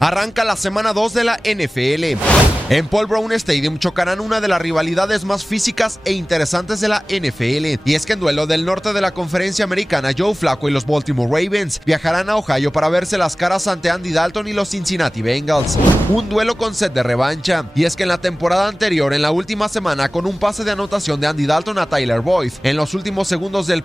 Arranca la semana 2 de la NFL. En Paul Brown Stadium chocarán una de las rivalidades más físicas e interesantes de la NFL. Y es que en duelo del norte de la conferencia americana, Joe Flacco y los Baltimore Ravens viajarán a Ohio para verse las caras ante Andy Dalton y los Cincinnati Bengals. Un duelo con set de revancha. Y es que en la temporada anterior, en la última semana, con un pase de anotación de Andy Dalton a Tyler Boyd, en los últimos segundos del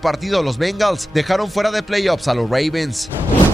partido, los Bengals dejaron fuera de playoffs a los Ravens.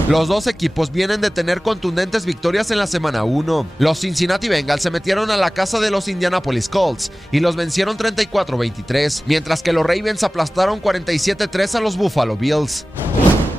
Los dos equipos vienen de tener contundentes victorias en la semana 1. Los Cincinnati Bengals se metieron a la casa de los Indianapolis Colts y los vencieron 34-23, mientras que los Ravens aplastaron 47-3 a los Buffalo Bills.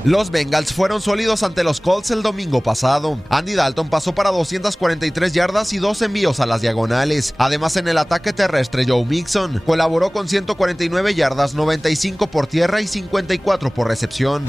Los Bengals fueron sólidos ante los Colts el domingo pasado. Andy Dalton pasó para 243 yardas y dos envíos a las diagonales. Además, en el ataque terrestre, Joe Mixon colaboró con 149 yardas, 95 por tierra y 54 por recepción.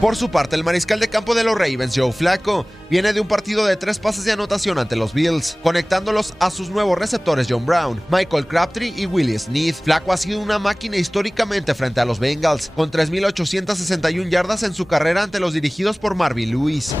Por su parte, el mariscal de campo de los Ravens, Joe Flacco, viene de un partido de tres pases de anotación ante los Bills, conectándolos a sus nuevos receptores John Brown, Michael Crabtree y Willie Smith. Flacco ha sido una máquina históricamente frente a los Bengals, con 3.861 yardas en su carrera ante los dirigidos por Marvin Lewis.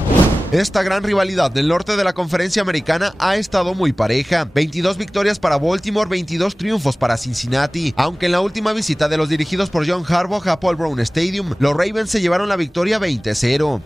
Esta gran rivalidad del norte de la conferencia americana ha estado muy pareja. 22 victorias para Baltimore, 22 triunfos para Cincinnati. Aunque en la última visita de los dirigidos por John Harbaugh a Paul Brown Stadium, los Ravens se llevaron la victoria 20-0.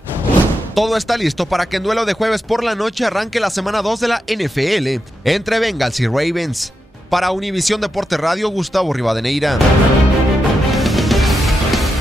Todo está listo para que en duelo de jueves por la noche arranque la semana 2 de la NFL entre Bengals y Ravens. Para Univisión Deporte Radio, Gustavo Rivadeneira.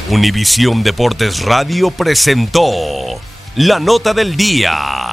Univisión Deportes Radio presentó la nota del día.